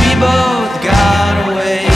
we both got away.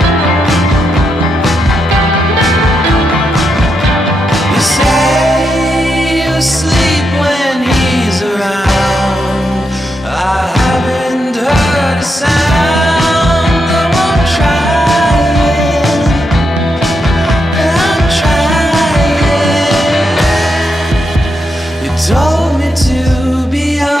Told me to be honest,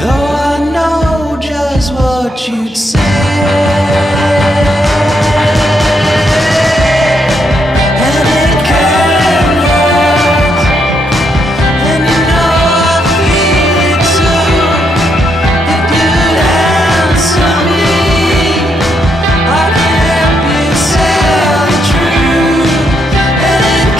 though I know just what you'd say.